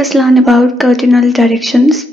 us learn about cardinal directions.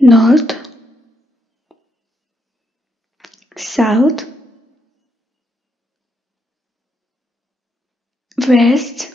North, South, West,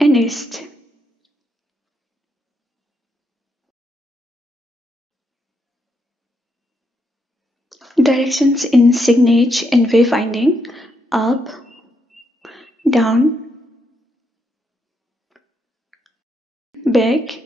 and East. Directions in signage and wayfinding up, down, back,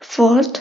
forth,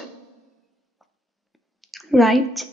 right,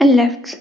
and left.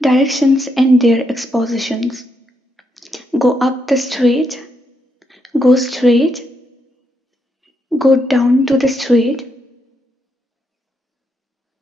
Directions and their expositions. Go up the street, go straight, go down to the street,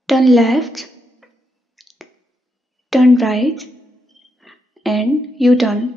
turn left, turn right, and U turn.